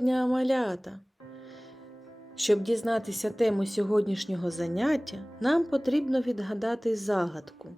Дня малята! Щоб дізнатися тему сьогоднішнього заняття, нам потрібно відгадати загадку.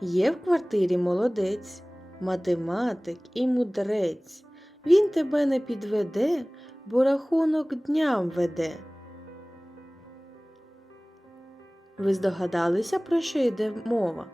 Є в квартирі молодець, математик і мудрець. Він тебе не підведе, бо рахунок дням веде. Ви здогадалися, про що йде мова?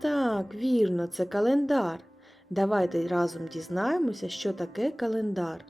Так, вірно, це календар. Давайте разом дізнаємося, що таке календар.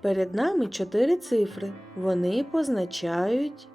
Перед нами чотири цифри. Вони позначають,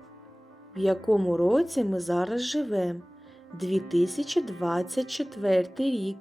в якому році ми зараз живемо. 2024 рік.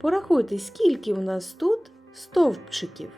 Порахуйте, скільки у нас тут стовпчиків.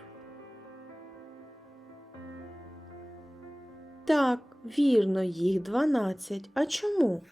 Так, вірно, їх 12. А чому?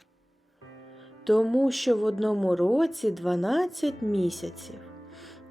Тому що в одному році 12 місяців.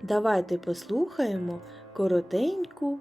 Давайте послухаємо коротеньку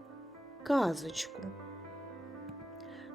казочку.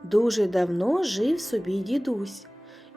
Дуже давно жив собі дідусь,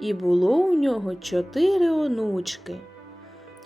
і було у нього чотири онучки.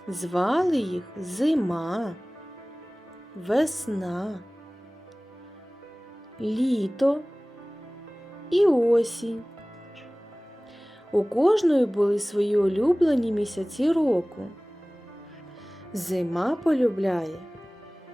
Звали їх Зима, Весна, Літо і осінь. У кожної були свої улюблені місяці року. Зима полюбляє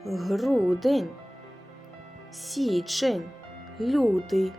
грудень, січень, лютий,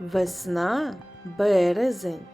весна, березень,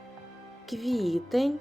квітень,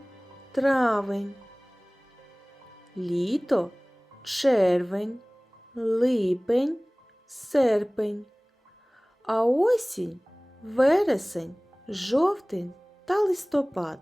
травень, літо, червень, липень, серпень, а осінь вересень жовтень та листопад.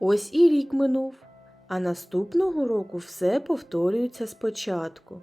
Ось і рік минув, а наступного року все повторюється спочатку.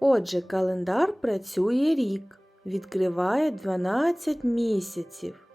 Отже, календар працює рік, відкриває 12 місяців.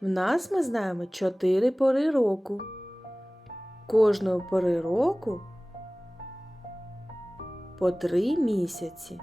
В нас ми знаємо 4 пори року. Кожної пори року по 3 місяці.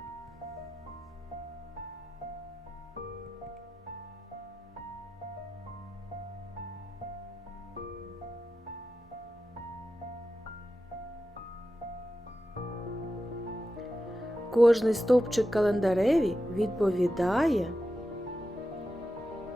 Кожний стовпчик календареві відповідає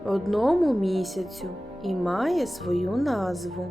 одному місяцю і має свою назву.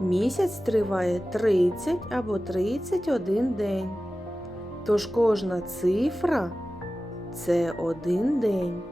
Місяць триває 30 або 31 день. Тож кожна цифра це один день.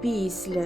Після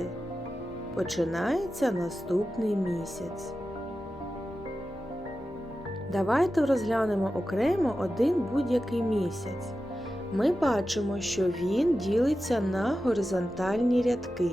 починається наступний місяць. Давайте розглянемо окремо один будь-який місяць. Ми бачимо, що він ділиться на горизонтальні рядки.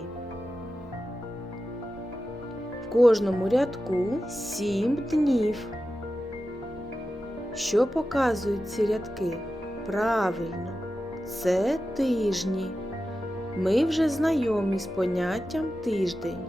В кожному рядку 7 днів. Що показують ці рядки? Правильно, це тижні. Ми вже знайомі з поняттям тиждень.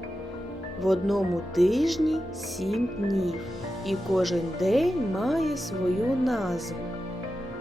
В одному тижні 7 днів і кожен день має свою назву.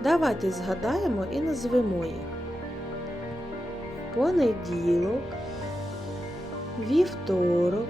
Давайте згадаємо і назвемо їх. Понеділок, вівторок,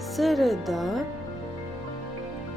середа,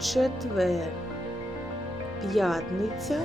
четвер, п'ятниця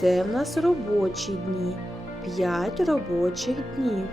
це в нас робочі дні. П'ять робочих днів.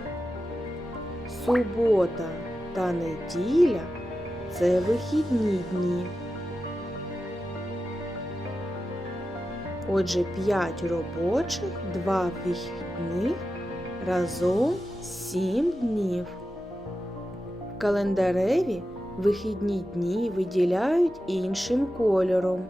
Субота та неділя це вихідні дні. Отже, 5 робочих, 2 вихідних, разом 7 днів. В календареві вихідні дні виділяють іншим кольором.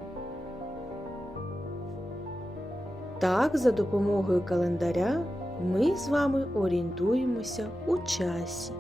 Так, за допомогою календаря ми з вами орієнтуємося у часі.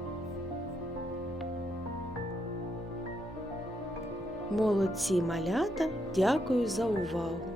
Молодці малята, дякую за увагу!